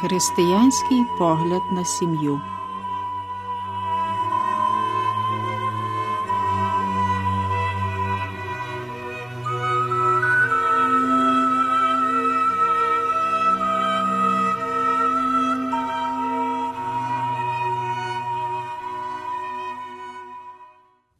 Християнський погляд на сім'ю.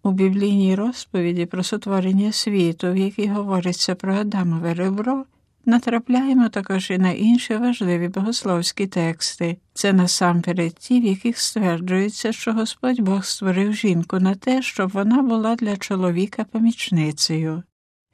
У біблійній розповіді про сотворення світу, в якій говориться про Адамове ребро, натрапляємо також і на інші важливі богословські тексти. Це насамперед ті, в яких стверджується, що Господь Бог створив жінку на те, щоб вона була для чоловіка помічницею.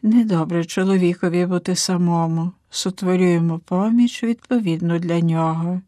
Недобре чоловікові бути самому, сотворюємо поміч відповідну для нього.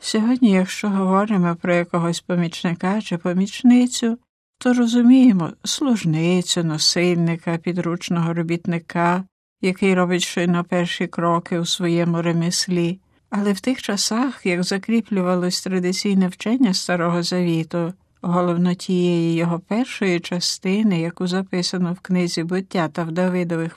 Сьогодні, якщо говоримо про якогось помічника чи помічницю, то розуміємо служницю, насильника, підручного робітника, який робить щойно перші кроки у своєму ремеслі. Але в тих часах, як закріплювалось традиційне вчення Старого Завіту, головно тієї його першої частини, яку записано в книзі буття та в Давидових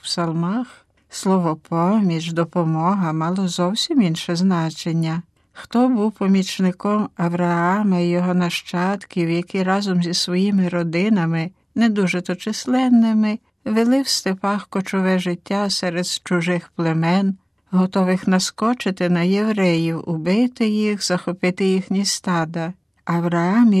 псалмах, слово поміч, допомога мало зовсім інше значення. Хто був помічником Авраама і його нащадків, які разом зі своїми родинами, не дуже то численними, вели в степах кочове життя серед чужих племен, готових наскочити на євреїв, убити їх, захопити їхні стада. Авраам і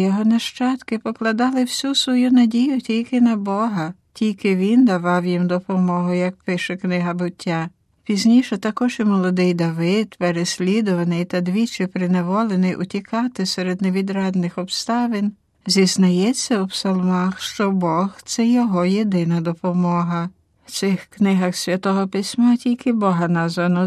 його нащадки покладали всю свою надію тільки на Бога, тільки він давав їм допомогу, як пише книга буття. Пізніше також і молодий Давид, переслідуваний та двічі приневолений утікати серед невідрадних обставин, зізнається у псалмах, що Бог це його єдина допомога. В цих книгах святого письма тільки Бога названо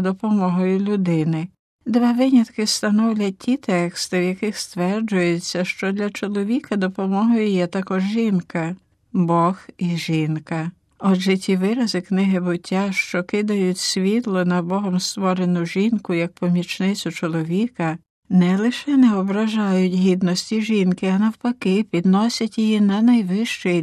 допомогою людини. Два винятки становлять ті тексти, в яких стверджується, що для чоловіка допомогою є також жінка, Бог і жінка. Отже, ті вирази книги буття, що кидають світло на Богом створену жінку як помічницю чоловіка, не лише не ображають гідності жінки, а навпаки, підносять її на найвищий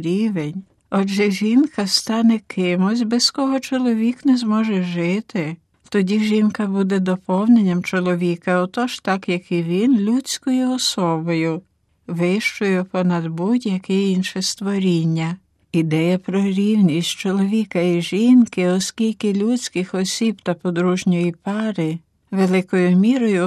рівень. Отже, жінка стане кимось, без кого чоловік не зможе жити. Тоді жінка буде доповненням чоловіка, отож, так як і він, людською особою, вищою понад будь-яке інше створіння. Ідея про рівність чоловіка і жінки, оскільки людських осіб та подружньої пари великою мірою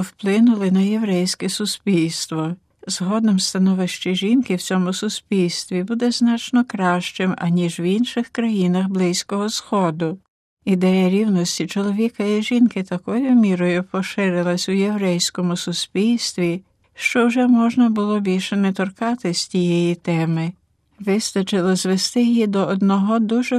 вплинули на єврейське суспільство. Згодом становище жінки в цьому суспільстві буде значно кращим, аніж в інших країнах Близького Сходу. Ідея рівності чоловіка і жінки такою мірою поширилась у єврейському суспільстві, що вже можна було більше не торкатись тієї теми. Вистачило звести її до одного дуже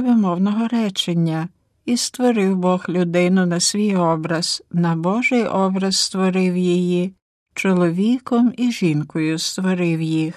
вимовного речення і створив Бог людину на свій образ, на Божий образ створив її, чоловіком і жінкою створив їх.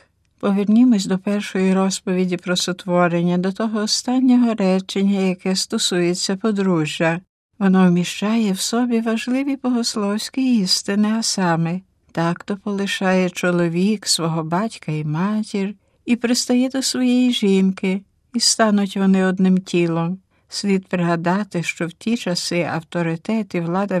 Повернімось до першої розповіді про сотворення, до того останнього речення, яке стосується подружжя. Воно вміщає в собі важливі богословські істини, а саме так то полишає чоловік свого батька і матір і пристає до своєї жінки, і стануть вони одним тілом. Слід пригадати, що в ті часи авторитет і влада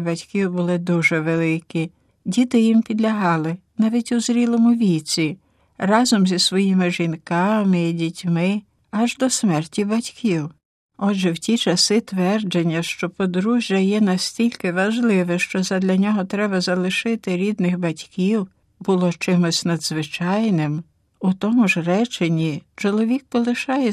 батьків були дуже великі, діти їм підлягали навіть у зрілому віці, разом зі своїми жінками і дітьми аж до смерті батьків. Отже, в ті часи твердження, що подружжя є настільки важливе, що задля нього треба залишити рідних батьків, було чимось надзвичайним. У тому ж реченні чоловік полишає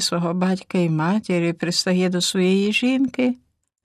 свого батька і матір пристає до своєї жінки,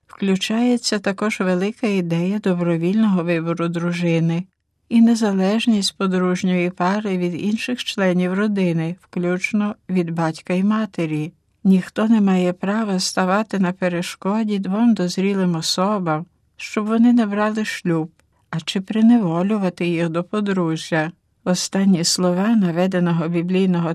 включається також велика ідея добровільного вибору дружини і незалежність подружньої пари від інших членів родини, включно від батька і матері. Ніхто не має права ставати на перешкоді двом дозрілим особам, щоб вони не брали шлюб, а чи приневолювати їх до подружжя. Останні слова наведеного біблійного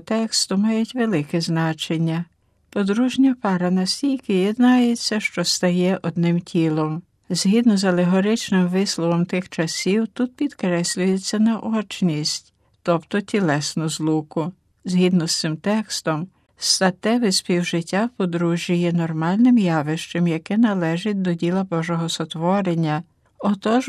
тексту мають велике значення. Подружня пара настільки єднається, що стає одним тілом. Згідно з алегоричним висловом тих часів, тут підкреслюється наочність, тобто тілесну злуку. Згідно з цим текстом, статеве співжиття в подружжі є нормальним явищем, яке належить до діла Божого сотворення, отож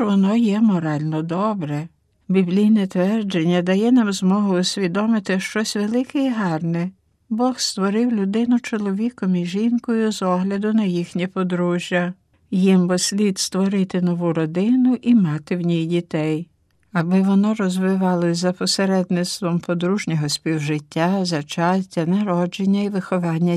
воно є морально добре. Біблійне твердження дає нам змогу усвідомити щось велике і гарне. Бог створив людину чоловіком і жінкою з огляду на їхнє подружжя. Їм бо слід створити нову родину і мати в ній дітей, аби воно розвивалось за посередництвом подружнього співжиття, зачаття, народження і виховання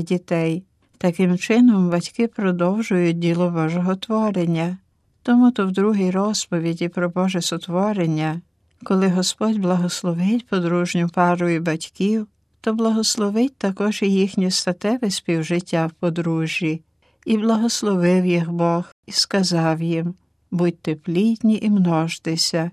дітей. Таким чином, батьки продовжують діло Божого творення. Тому то в другій розповіді про Боже сотворення, коли Господь благословить подружню пару і батьків, то благословить також і їхнє статеве співжиття в подружжі, і благословив їх Бог і сказав їм будьте плідні і множтеся,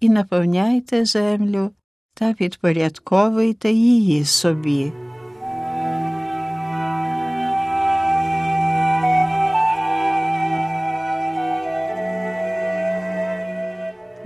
і наповняйте землю та підпорядковуйте її собі.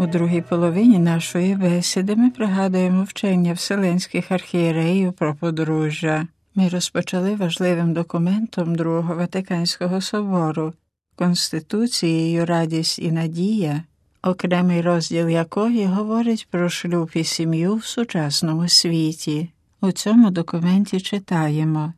У другій половині нашої бесіди ми пригадуємо вчення вселенських архієреїв про подружжя. Ми розпочали важливим документом Другого Ватиканського собору, Конституцією Радість і Надія, окремий розділ якої говорить про шлюб і сім'ю в сучасному світі. У цьому документі читаємо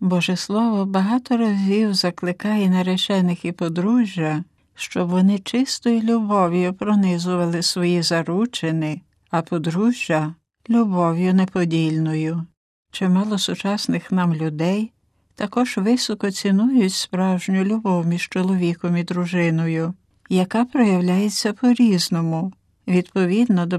Боже Слово багато разів закликає наречених і подружжя щоб вони чистою любов'ю пронизували свої заручини, а подружжя любов'ю неподільною. Чимало сучасних нам людей також високо цінують справжню любов між чоловіком і дружиною, яка проявляється по різному, відповідно до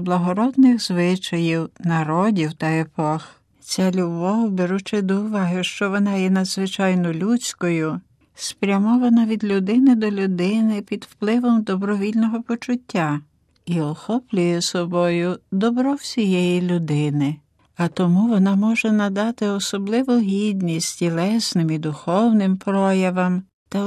благородних звичаїв, народів та епох. Ця любов, беручи до уваги, що вона є надзвичайно людською, спрямована від людини до людини під впливом добровільного почуття і охоплює собою добро всієї людини, а тому вона може надати особливу гідність тілесним і духовним проявам та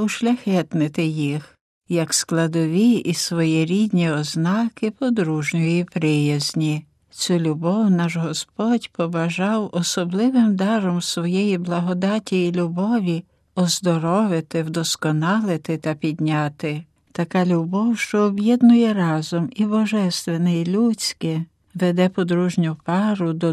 ушляхетнити їх, як складові і своєрідні ознаки подружньої приязні. Цю любов наш Господь побажав особливим даром своєї благодаті і любові оздоровити, вдосконалити та підняти. Така любов, що об'єднує разом і божественне, і людське, веде подружню пару до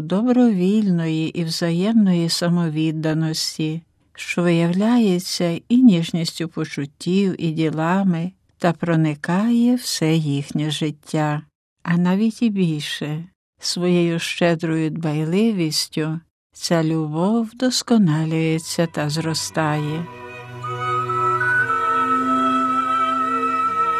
добровільної і взаємної самовідданості, що виявляється і ніжністю почуттів, і ділами, та проникає все їхнє життя, а навіть і більше своєю щедрою дбайливістю Ця любов досконалюється та зростає.